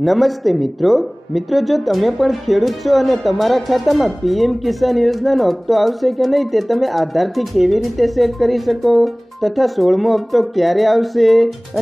નમસ્તે મિત્રો. મિત્રો, જો તમે પણ ખેડૂત છો અને તમારા ખાતામાં પીએમ કિસાન યોજનાનો હપ્તો આવશે કે નહીં તે તમે આધારથી કેવી રીતે ચેક કરી શકો? તથા સોળમો હપ્તો ક્યારે આવશે?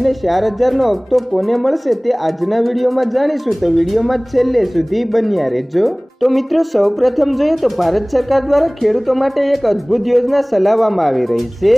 અને ચાર હજારનો હપ્તો કોને મળશે તે આજના વિડીયોમાં જાણીશું. તો વિડીયોમાં છેલ્લે સુધી બન્યા રહેજો. તો મિત્રો, સૌપ્રથમ જોઈએ તો ભારત સરકાર દ્વારા ખેડૂતો માટે એક અદ્ભુત યોજના ચલાવવામાં આવી રહી છે.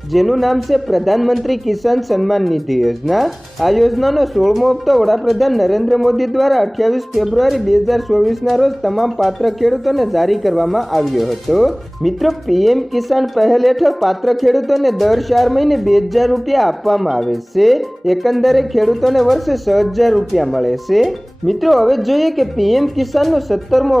જેનું નામ છે પ્રધાનમંત્રી કિસાન સન્માન નિધિ યોજના. આ યોજનાનો સોળમો હપ્તો વડાપ્રધાન નરેન્દ્ર મોદી દ્વારા અઠ્યાવીસ ફેબ્રુઆરી બે હજાર ચોવીસના રોજ તમામ પાત્ર ખેડૂતોને જારી કરવામાં આવ્યો હતો. મિત્રો, પીએમ કિસાન પહેલ હેઠળ પાત્ર ખેડૂતોને દર ચાર મહિને બે હજાર રૂપિયા આપવામાં આવે છે. એકંદરે ખેડૂતોને વર્ષે છ હજાર રૂપિયા મળે છે. મિત્રો, હવે જોઈએ કે પીએમ કિસાનનો સત્તરમો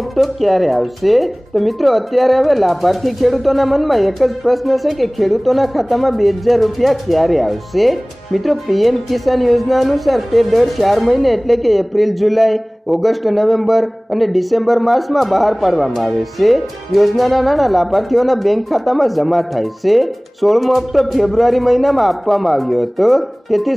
હપ્તો ક્યારે આવશે. તો મિત્રો, અત્યારે હવે લાભાર્થી ખેડૂતોના મનમાં એક જ પ્રશ્ન છે કે ખેડૂતોના ખાતામાં બે હજાર રૂપિયા ક્યારે આવશે? મિત્રો, પીએમ કિસાન યોજના અનુસાર તે દર ચાર મહિને એટલે કે એપ્રિલ, જુલાઈ, ઓગસ્ટ, નવેમ્બર અને ડિસેમ્બર માસમાં બહાર પાડવામાં આવે છે. યોજનાના નાણાં લાભાર્થીઓના બેંક ખાતામાં જમા થાય છે. સોળમો હપ્તો ફેબ્રુઆરી મહિનામાં આપવામાં આવ્યો હતો. તેથી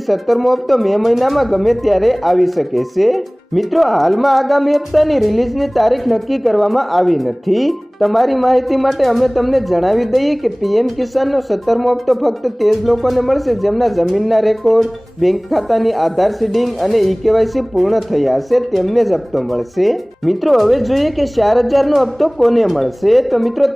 સત્તરમો હપ્તો મે મહિનામાં ગમે ત્યારે આવી શકે છે. મિત્રો હાલમાં આગામી હપ્તાની રિલીઝની તારીખ નક્કી કરવામાં આવી નથી. તમારી માહિતી માટે અમે તમને જણાવી દઈએ કે પીએમ કિસાનનો સત્તરમો હપ્તો ફક્ત તે જ લોકોને મળશે જેમના જમીનના રેકોર્ડ, બેંક ખાતાની આધાર સીડિંગ અને ઈ કેવાયસી પૂર્ણ થયા હશે, તેમને જ હપ્તો મળશે. મિત્રો, હવે જોઈએ કે ચાર હજારનો હપ્તો કોને મળશે? તો મિત્રો,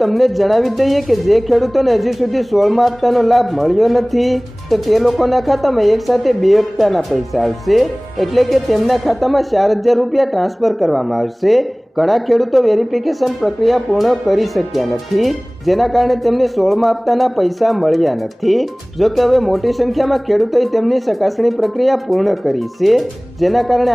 તમને જણાવી દઈએ કે જે ખેડૂતોને હજી સુધી સોળમા હપ્તાનો લાભ મળ્યો નથી, તો તે લોકોના ખાતામાં એક સાથે બે હપ્તાના પૈસા આવશે. એટલે કે તેમના ખાતામાં ચાર હજાર રૂપિયા ટ્રાન્સફર કરવામાં આવશે. ઘણા ખેડૂતો વેરિફિકેશન પ્રક્રિયા પૂર્ણ કરી શક્યા નથી, જેના કારણે તેમને સોળમાં હપ્તાના પૈસા મળ્યા નથી. જો કે હવે મોટી સંખ્યામાં ખેડૂતોએ તેમની ચકાસણી પ્રક્રિયા પૂર્ણ કરી છે, જેના કારણે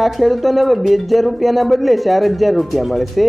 આ ખેડૂતોને હવે બે હજાર રૂપિયાના બદલે ચાર હજાર રૂપિયા મળશે.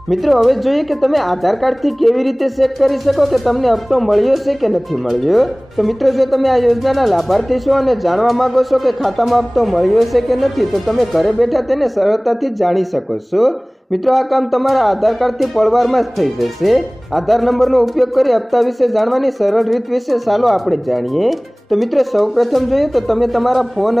મિત્રો, હવે જોઈએ કે તમે આધાર કાર્ડથી કેવી રીતે ચેક કરી શકો કે તમને હપ્તો મળ્યો છે કે નથી મળ્યો? તો મિત્રો, જો તમે આ યોજનાના લાભાર્થી છો અને જાણવા માંગો છો કે ખાતામાં હપ્તો મળ્યો છે કે નથી, તો તમે ઘરે બેઠા તેને સરળતાથી જાણી શકો છો. મિત્રો, આ કામ તમારા આધાર કાર્ડથી પળવારમાં જ થઈ જશે. આધાર નંબરનો ઉપયોગ કરી હપ્તા વિશે જાણવાની સરળ રીત વિશે ચાલો આપણે જાણીએ. તો મિત્રો, સૌપ્રથમ જોઈએ તો તમે તમારા ફોન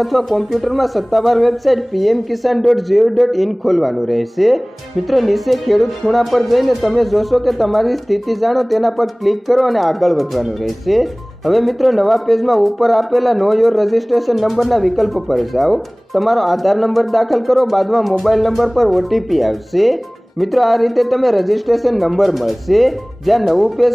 અથવા કોમ્પ્યુટરમાં સત્તાવાર website PM Kisan dot G O dot in ખોલવાનું રહેશે. મિત્રો, નીચે ખેડૂત ખૂણા પર જઈને તમે જોશો કે તમારી સ્થિતિ જાણો, તેના પર ક્લિક કરો અને આગળ વધવાનું રહેશે. હવે મિત્રો, નવા પેજમાં ઉપર આપેલા નો યોર રજિસ્ટ્રેશન નંબરના વિકલ્પ પર જાઓ. તમારો આધાર નંબર દાખલ કરો. બાદમાં મોબાઈલ નંબર પર ઓટીપી આવશે. મિત્રો, આ રીતે તમે રજિસ્ટ્રેશન નંબર મળશે. જ્યાં નવું પેજ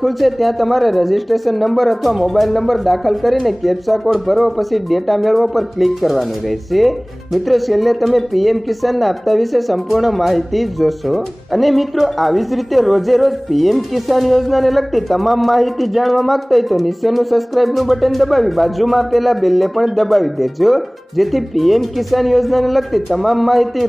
ખુલશે, ત્યાં તમારે રજિસ્ટ્રેશન નંબર અથવા મોબાઈલ નંબર દાખલ કરીને કેપ્સા કોડ ભરવો પછી ડેટા મેળવો પર ક્લિક કરવાનું રહેશે. મિત્રો, છેલ્લે તમે પીએમ કિસાનના હપ્તા વિશે સંપૂર્ણ માહિતી જોશો. અને મિત્રો, આવી જ રીતે રોજે રોજ પીએમ કિસાન યોજનાને લગતી તમામ માહિતી જાણવા માંગતા હોય તો નીચેનું સબસ્ક્રાઇબનું બટન દબાવી, બાજુમાં આપેલા બેલને પણ દબાવી દેજો. જેથી પીએમ કિસાન યોજનાને લગતી તમામ માહિતી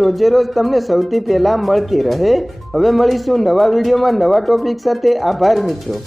રોજે રોજ તમને સૌથી પહેલાં મળતી રહે. હવે મળીશું નવા વિડીયોમાં નવા ટોપિક સાથે. આભાર મિત્રો.